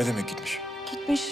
Ne demek gitmiş? Gitmiş.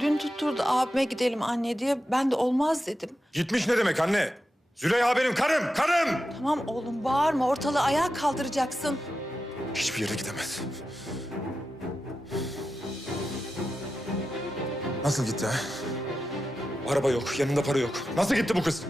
Dün tutturdu abime gidelim anne diye. Ben de olmaz dedim. Gitmiş ne demek anne? Züleyha benim karım, karım! Tamam oğlum bağırma ortalığı ayağa kaldıracaksın. Hiçbir yere gidemez. Nasıl gitti ha? Araba yok, yanında para yok. Nasıl gitti bu kız?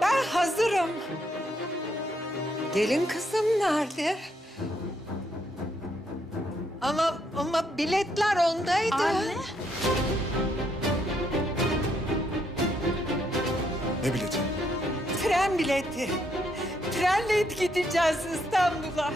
Ben hazırım. Gelin kızım nerede? Ama ama biletler ondaydı. Anne. Ne bileti? Tren bileti. Trenle gideceğiz İstanbul'a.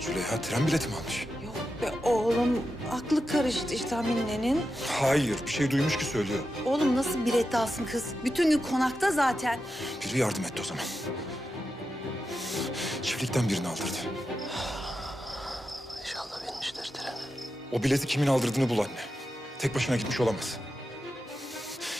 Züleyha tren bileti mi almış? Yok be oğlum aklı karıştı işte Amine'nin. Hayır, bir şey duymuş ki söylüyor. Oğlum nasıl bilet alsın kız? Bütün gün konakta zaten. Biri yardım etti o zaman. Çiftlikten birini aldırdı. İnşallah binmiştir trene. O bileti kimin aldırdığını bul anne. Tek başına gitmiş olamaz.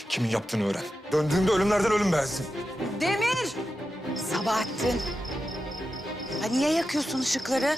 Kimin yaptığını öğren. Döndüğümde ölümlerden ölüm beğensin. Demir! Sabahattin. Ha niye yakıyorsun ışıkları?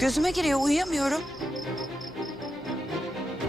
Gözüme giriyor, uyuyamıyorum.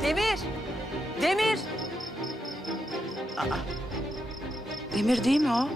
Demir! Demir! Demir değil mi o?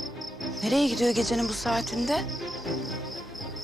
Nereye gidiyor gecenin bu saatinde?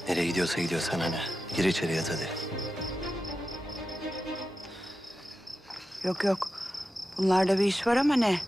Nereye gidiyorsa gidiyor sana ne? Gir içeri yat hadi. Yok yok. Bunlarda bir iş var ama ne?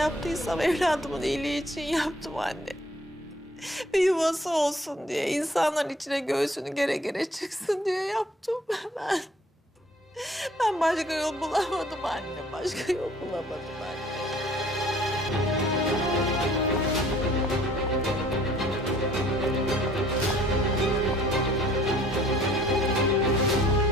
Yaptıysam evladımın iyiliği için yaptım anne. Bir yuvası olsun diye, insanların içine göğsünü gere gere çıksın diye yaptım ben. Ben başka yol bulamadım anne, başka yol bulamadım anne.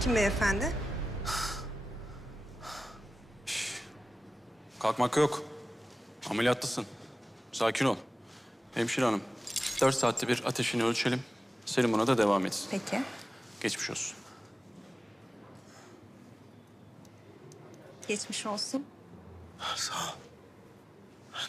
Sakin beyefendi. Kalkmak yok. Ameliyatlısın. Sakin ol. Hemşire hanım, dört saatte bir ateşini ölçelim. Serum da devam etsin. Peki. Geçmiş olsun. Geçmiş olsun. Sağ ol.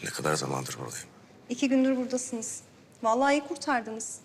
Ne kadar zamandır buradayım? İki gündür buradasınız. Vallahi iyi kurtardınız.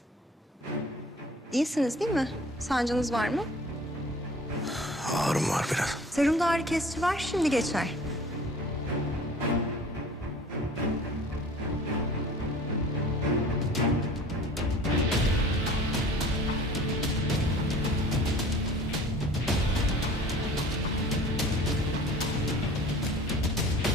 İyisiniz değil mi? Sancınız var mı? Ağrım var biraz. Serumda ağrı kesici var, şimdi geçer.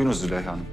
Buyurun Züleyha Hanım.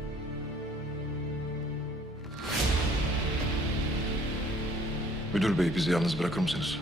Müdür bey bizi yalnız bırakır mısınız?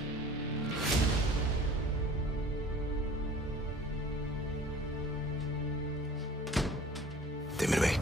Demir Bey.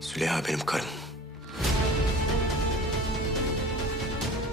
Züleyha benim karım.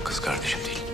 Kız kardeşim değil.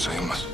Ne diyorsun sen Yılmaz?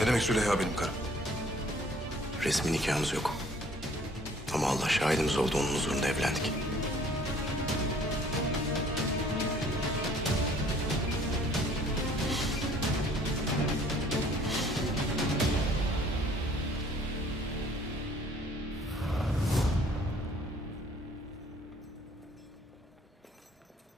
Ne demek Züleyha benim karım? Resmi nikahımız yok. Ama Allah şahidimiz oldu onun huzurunda evlendik.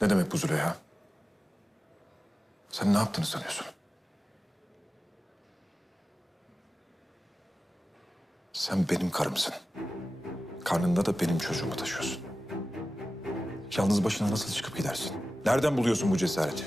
Ne demek bu Züleyha? Sen ne yaptığını sanıyorsun? Sen benim karımsın. Karnında da benim çocuğumu taşıyorsun. Yalnız başına nasıl çıkıp gidersin? Nereden buluyorsun bu cesareti?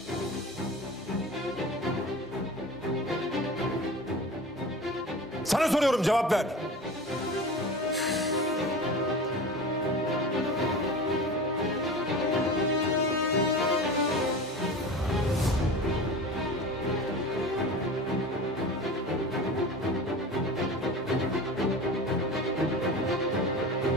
Sana soruyorum cevap ver.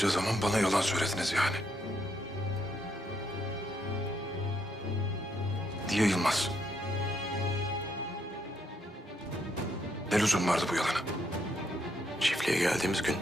Bunca zaman bana yalan söylediniz yani. Niye Yılmaz? Ne lüzum vardı bu yalana? Çiftliğe geldiğimiz gün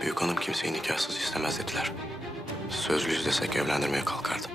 büyük hanım kimseyi nikahsız istemez dediler. Sözlüyüz desek evlendirmeye kalkardı.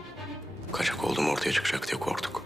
Kaçak olduğum ortaya çıkacak diye korktuk.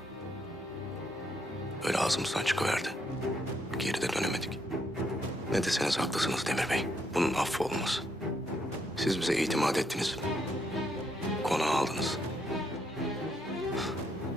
Öyle ağzımızdan çıkıverdi. Geri de dönemedik. Ne deseniz haklısınız Demir Bey. Bunun affı olmaz. Siz bize itimat ettiniz. Konağı aldınız.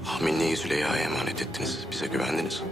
Haminliği Züleyha'ya emanet ettiniz. Bize güvendiniz.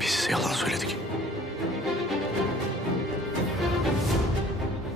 Biz size yalan söyledik.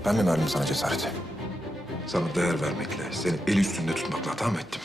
Ben mi verdim sana cesareti? Sana değer vermekle, seni el üstünde tutmakla hata mı ettim?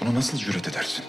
Buna nasıl cüret edersin?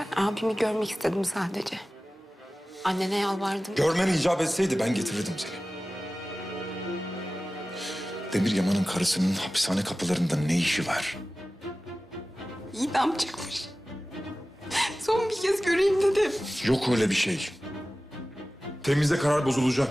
Ben abimi görmek istedim sadece. Annene yalvardım. Görmen icap etseydi ben getirirdim seni. Demir Yaman'ın karısının hapishane kapılarında ne işi var? İdam çıkmış. Son bir kez göreyim dedim. Yok öyle bir şey. Temizde karar bozulacak.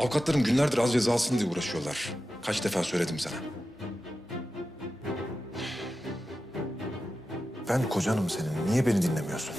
Avukatlarım günlerdir az ceza alsın diye uğraşıyorlar. Kaç defa söyledim sana. Ben kocanım senin. Niye beni dinlemiyorsun?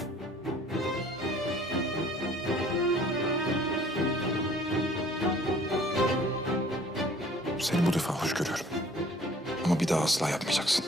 Seni bu defa hoş görüyorum. Ama bir daha asla yapmayacaksın.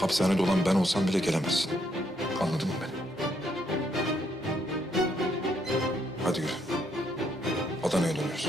Hapishanede olan ben olsam bile gelemezsin. Anladın mı beni? Hadi yürü. Adana'ya dönüyoruz.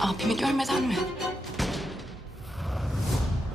Abimi görmeden mi?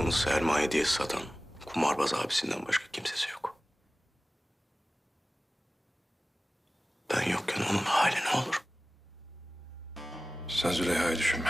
Onu sermaye diye satan kumarbaz abisinden başka kimsesi yok. Ben yokken onun hali ne olur? Sen Züleyha'yı düşünme.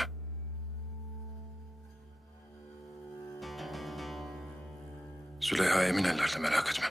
Züleyha emin ellerde merak etme.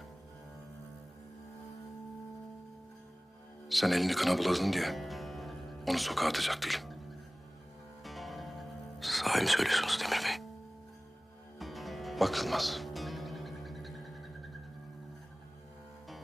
Sen elini kana buladın diye onu sokağa atacak değilim. Sahi mi söylüyorsunuz Demir Bey? Bakılmaz.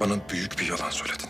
Bana büyük bir yalan söyledin.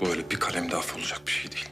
Bu öyle bir kalemde affolacak bir şey değil.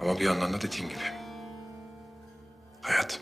Ama bir yandan da dediğin gibi. Hayat.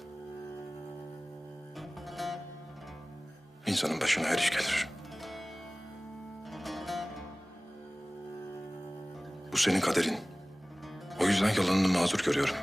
İnsanın başına her iş gelir. Bu senin kaderin. O yüzden yalanını mazur görüyorum.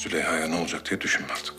Züleyha'ya ne olacak diye düşünme artık.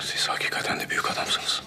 Siz hakikaten de büyük adamsınız.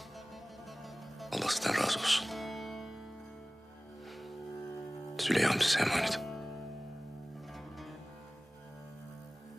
Allah sizden razı olsun. Züleyha'm size emanet.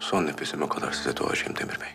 Son nefesime kadar size doğacağım Demir Bey.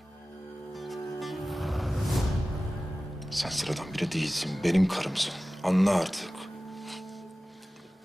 Sen sıradan biri değilsin. Benim karımsın. Anla artık.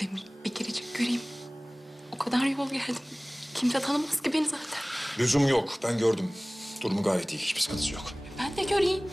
Demir bir kerecik göreyim. O kadar yol geldim. Kimse tanımaz ki beni zaten. Lüzum yok. Ben gördüm. Durumu gayet iyi. Hiçbir sıkıntısı yok. Ben de göreyim.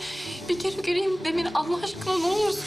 Bir kere göreyim Demir Allah aşkına ne olursun.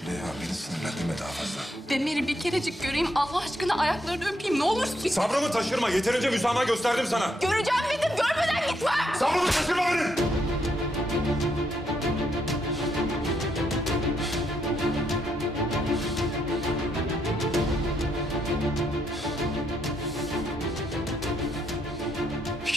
Züleyha beni sinirlendirme daha fazla. Demir'i bir kerecik göreyim Allah aşkına ayaklarını öpeyim ne olursun. Sabrımı taşırma. Yeterince müsamaha gösterdim sana. Göreceğim dedim görmeden gitme. Sabrımı taşırma benim.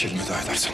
Kelime daha edersen...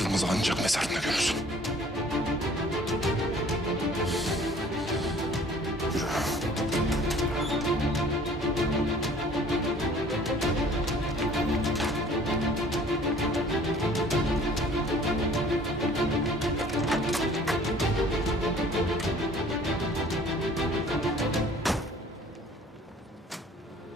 Yılmaz'ı ancak mezarında görürsün.